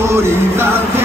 oscuridad.